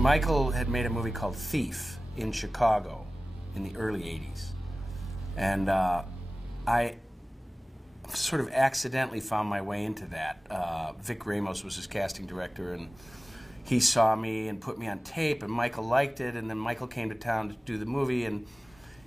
Michael had made a movie called Thief in Chicago in the early 80s. And uh, I sort of accidentally found my way into that. Uh, Vic Ramos was his casting director, and he saw me and put me on tape, and Michael liked it. And then Michael came to town to do the movie, and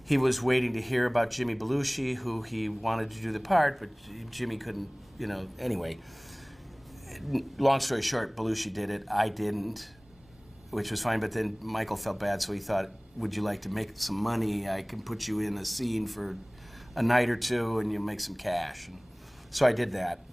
he was waiting to hear about Jimmy Belushi, who he wanted to do the part, but Jimmy couldn't, you know, anyway. Long story short, Belushi did it. I didn't, which was fine, but then Michael felt bad, so he thought, would you like to make some money? I can put you in a scene for a night or two and you'll make some cash. And so I did that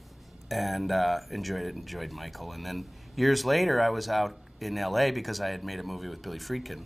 and uh, enjoyed it, enjoyed Michael. And then years later, I was out in LA because I had made a movie with Billy Friedkin.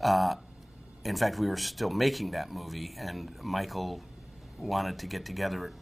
Uh, in fact, we were still making that movie, and Michael wanted to get together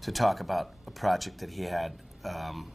to talk about a project that he had um,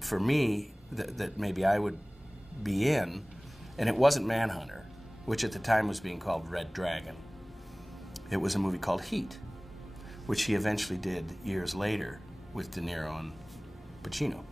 for me that, that maybe I would be in, and it wasn't Manhunter, which at the time was being called Red Dragon. It was a movie called Heat, which he eventually did years later with De Niro and Pacino.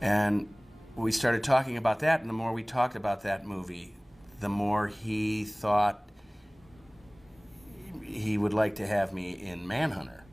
And we started talking about that, and the more we talked about that movie, the more he thought he would like to have me in Manhunter.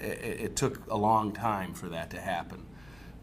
It, it took a long time for that to happen.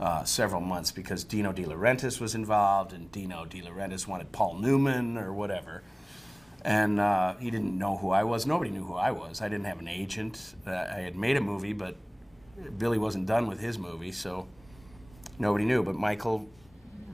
Uh, several months because Dino De Laurentiis was involved, and Dino De Laurentiis wanted Paul Newman or whatever. And uh, he didn't know who I was. Nobody knew who I was. I didn't have an agent. Uh, I had made a movie, but Billy wasn't done with his movie, so nobody knew. But Michael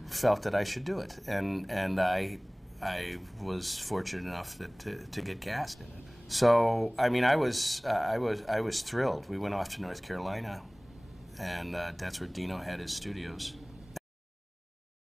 felt that I should do it, and and I I was fortunate enough that, to, to get cast in it. So I mean, I was uh, I was I was thrilled. We went off to North Carolina and uh, that's where Dino had his studios.